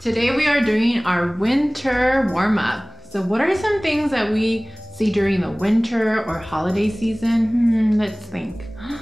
Today we are doing our winter warm up. So what are some things that we see during the winter or holiday season? Hmm, let's think.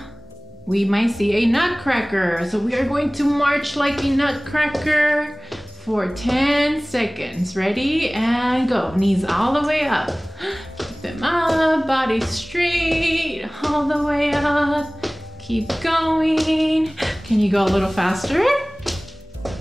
We might see a nutcracker. So we are going to march like a nutcracker for 10 seconds. Ready and go. Knees all the way up. Keep them up, body straight, all the way up. Keep going. Can you go a little faster?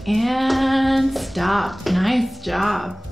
And stop. Nice job.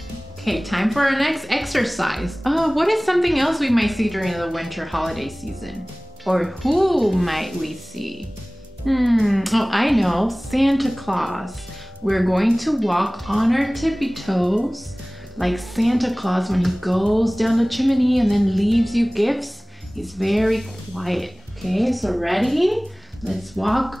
Okay, time for our next exercise. Oh, what is something else we might see during the winter holiday season? Or who might we see? Hmm, oh, I know, Santa Claus. We're going to walk on our tippy toes like Santa Claus when he goes down the chimney and then leaves you gifts. He's very quiet. Okay, so ready? Let's walk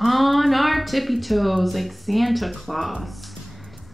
on our tippy toes like Santa Claus.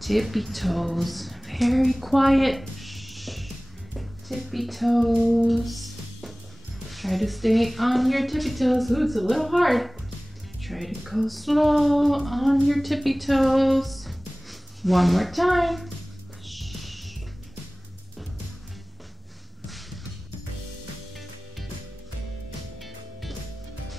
Tippy toes, very quiet. Tippy toes. Try to stay on your tippy toes. Ooh, it's a little hard. Try to go slow on your tippy toes. One more time.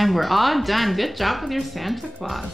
And we're all done. Good job with your Santa Claus.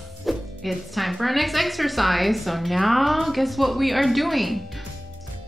It's time for our next exercise. So now guess what we are doing?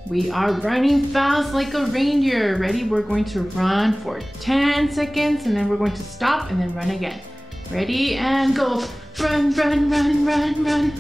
We are running fast like a reindeer. Ready? We're going to run for 10 seconds and then we're going to stop and then run again. Ready and go. Run, run, run, run, run.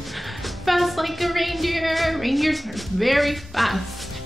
Fast like a reindeer. Reindeers are very fast.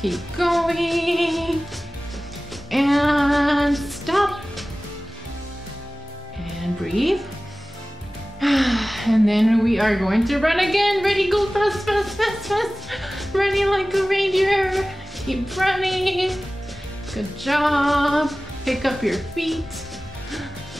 Keep going. And and breathe. And then we are going to run again. Ready, go fast, fast, fast, fast. Running like a reindeer. Keep running. Good job. Pick up your feet.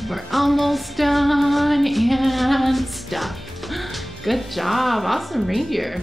We're almost done and stop. Good job, awesome reindeer.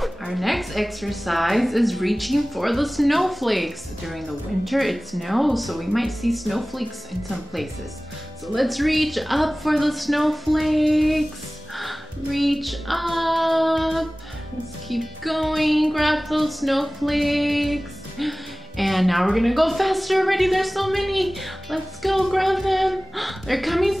Our next exercise is reaching for the snowflakes. During the winter, it snows, so we might see snowflakes in some places. So let's reach up for the snowflakes. Reach up. Let's keep going. Grab those snowflakes. And now we're gonna go faster. Ready? There's so many. Let's go grab them. They're coming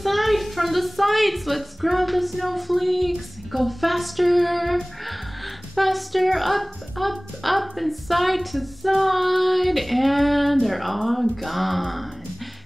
side from the sides. Let's grab the snowflakes. Go faster faster, up, up, up, and side to side, and they're all gone.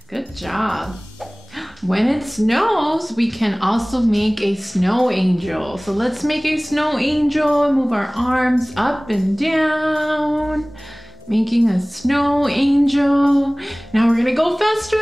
Good job. When it snows, we can also make a snow angel. So let's make a snow angel and move our arms up and down, making a snow angel. Now we're gonna go faster,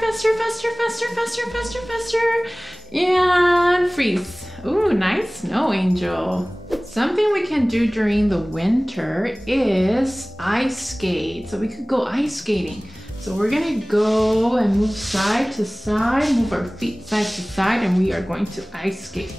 faster, faster, faster, faster, faster, faster, and freeze. Ooh, nice snow angel. Something we can do during the winter is ice skate. So we could go ice skating. So we're gonna go and move side to side, move our feet side to side, and we are going to ice skate.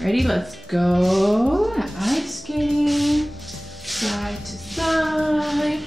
Ready? Let's go. Ice skating. Side to side.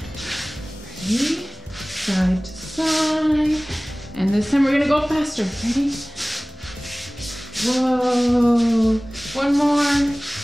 Ready? Side to side. And this time we're gonna go faster. Ready? Whoa. One more.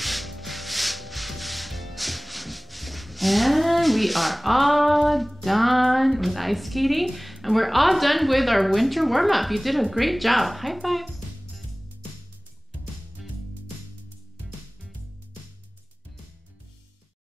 And we are all done with ice skating. And we're all done with our winter warm up. You did a great job. High five.